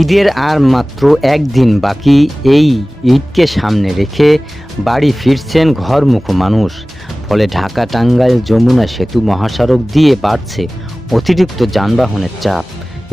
ঈদের আর মাত্র একদিন বাকি। এই ঈদকে সামনে রেখে বাড়ি ফিরছেন ঘরমুখ মানুষ। ফলে ঢাকা টাঙ্গাইল যমুনা সেতু মহাসড়ক দিয়ে বাড়ছে অতিরিক্ত যানবাহনের চাপ।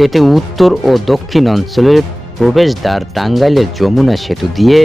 এতে উত্তর ও দক্ষিণ অঞ্চলের প্রবেশদ্বার টাঙ্গাইলের যমুনা সেতু দিয়ে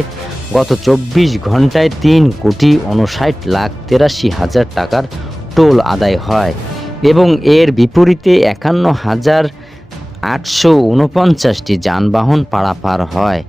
গত চব্বিশ ঘন্টায় তিন কোটি উনষাট লাখ তেরাশি হাজার টাকার টোল আদায় হয় এবং এর বিপরীতে একান্ন হাজার আটশো উনপঞ্চাশটি যানবাহন পারাপার হয়।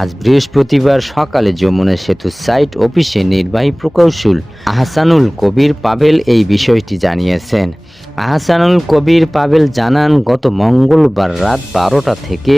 আজ বৃহস্পতিবার সকালে যমুনা সেতু সাইট অফিসে নির্বাহী প্রকৌশল আহসানুল কবির পাবেল এই বিষয়টি জানিয়েছেন। আহসানুল কবির পাবেল জানান, গত মঙ্গলবার রাত বারোটা থেকে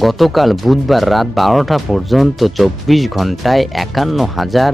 গতকাল বুধবার রাত বারোটা পর্যন্ত চব্বিশ ঘন্টায় একান্ন হাজার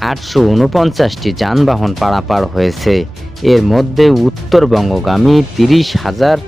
আটশো উনপঞ্চাশটি যানবাহন পারাপার হয়েছে। এর মধ্যে উত্তরবঙ্গগামী তিরিশ হাজার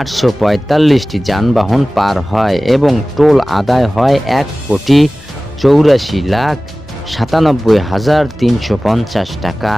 আটশো পঁয়তাল্লিশটি যানবাহন পার হয় এবং টোল আদায় হয় এক কোটি চৌরাশি লাখ সাতানব্বই হাজার তিনশো পঞ্চাশ টাকা।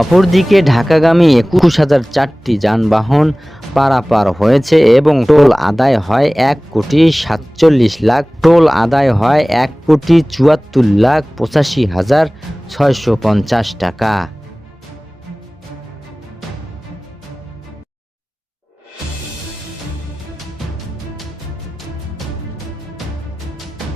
অপরদিকে ঢাকাগামী একুশ হাজার চারটি যানবাহন পারাপার হয়েছে এবং টোল আদায় হয় এক কোটি সাতচল্লিশ লাখ, টোল আদায় হয় এক কোটি চুয়াত্তর লাখ পঁচাশি হাজার ছয়শো পঞ্চাশ টাকা।